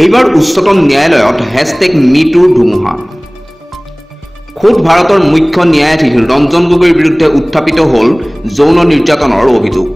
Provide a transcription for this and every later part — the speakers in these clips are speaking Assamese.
এইবাৰ উচ্চতম ন্যায়ালয়ত হেছটেগ মিটুৰ ধুমুহা। খোদ ভাৰতৰ মুখ্য ন্যায়াধীশ ৰঞ্জন গগৈৰ বিৰুদ্ধে উত্থাপিত হ'ল যৌন নিৰ্যাতনৰ অভিযোগ।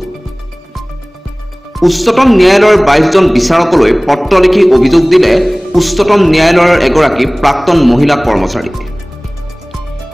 উচ্চতম ন্যায়ালয়ৰ বাইছজন বিচাৰকলৈ পত্ৰ লিখি অভিযোগ দিলে উচ্চতম ন্যায়ালয়ৰ এগৰাকী প্ৰাক্তন মহিলা কৰ্মচাৰী।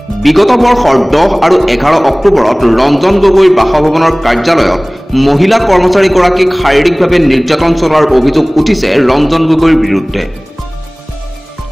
বিগত বৰ্ষৰ দহ আৰু এঘাৰ অক্টোবৰত ৰঞ্জন গগৈৰ বাসভৱনৰ কাৰ্যালয়ত মহিলা কৰ্মচাৰীগৰাকীক শাৰীৰিকভাৱে নিৰ্যাতন চলোৱাৰ অভিযোগ উঠিছে ৰঞ্জন গগৈৰ বিৰুদ্ধে।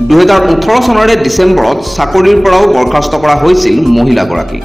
দুহেজাৰ ওঠৰ চনৰে ডিচেম্বৰত চাকৰিৰ পৰাও বৰ্খাস্ত কৰা হৈছিল মহিলাগৰাকীক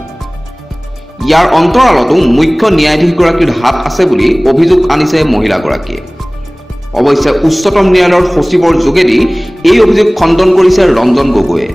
ইয়াৰ অন্তৰালতো মুখ্য ন্যায়াধীশগৰাকীৰ হাত আছে বুলি অভিযোগ আনিছে মহিলাগৰাকীয়ে। অৱশ্যে উচ্চতম ন্যায়ালয়ৰ সচিবৰ যোগেদি এই অভিযোগ খণ্ডন কৰিছে ৰঞ্জন গগৈয়ে।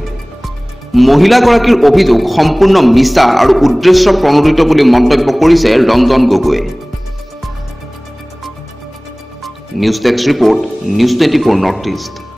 মহিলাগৰাকীৰ অভিযোগ সম্পূৰ্ণ মিছা আৰু উদ্দেশ্য প্ৰণোদিত বুলি মন্তব্য কৰিছে ৰঞ্জন গগৈয়ে news desk report, news twenty four north east.